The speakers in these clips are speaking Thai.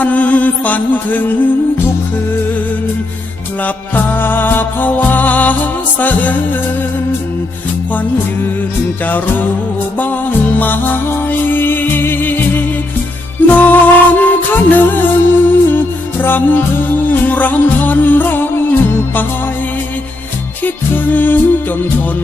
ันฝันถึงทุกคืน หลับตาภาวะสะอื้นควันยืนจะรู้บ้างไหมนอนข้านึงรำพึงรำพันรำไป คิดถึงจนทน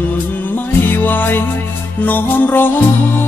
ไม่ไหวนอนร้อง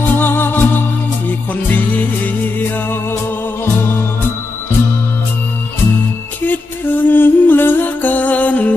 ไห้คนเดียว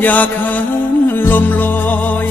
อยากเหินลมลอย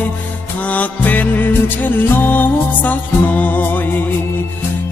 หากเป็นเช่นนกสักหน่อย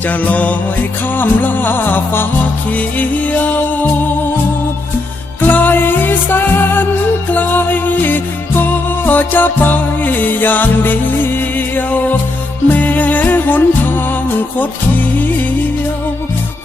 จะลอยข้ามล่าฟ้าเขียว ไกลแสนไกล ก็จะไปอย่างเดียว แม้หนทางคดเคี้ยว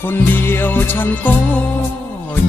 คนเดียวฉันก็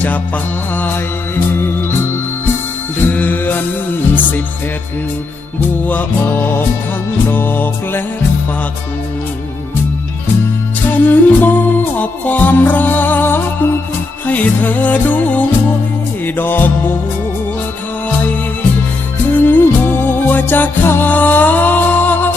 จะไป นสิบเอ็ดบัวออกทั้งดอกและฝัก ฉันมอบความรัก ให้เธอด้วยดอกบัวไทย ถึงบัวจะขาว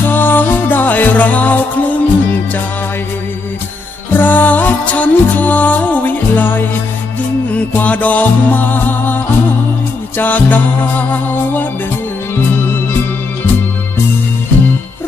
ขาวได้ราวครึ่งใจ รักฉันขาววิไลยิ่งกว่าดอกไม้ จากดาวดึง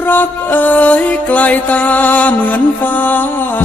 รักเอ๋ยไกลตาเหมือนฟ้า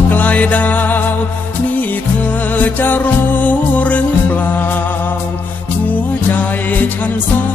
ไกลดาว นี่เธอจะรู้หรือเปล่า หัวใจฉันเศร้า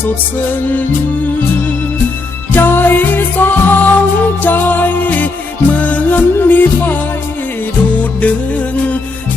สุดซึ้งใจสองใจเหมือนมีไฟดูดดึง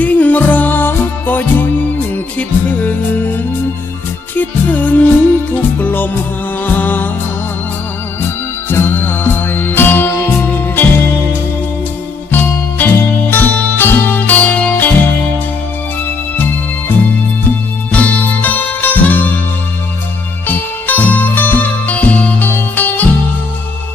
ยิ่งรักก็ยิ่ง คิดถึง คิดถึงทุกลมหาย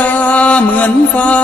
ตาเหมือนฟ้า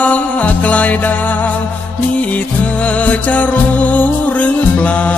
ไกลดาว นี่เธอจะรู้หรือเปล่า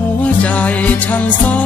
หัวใจช่างเศร้า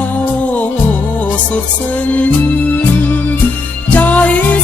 สุดซึ้งใจ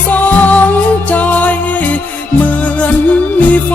สองใจเหมือนมีไฟ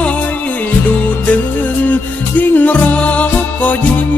ดูดดึง ยิ่งรักก็ยิ่ง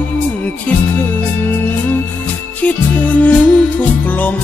คิดถึง คิดถึงทุกลม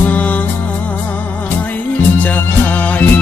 หาย Jai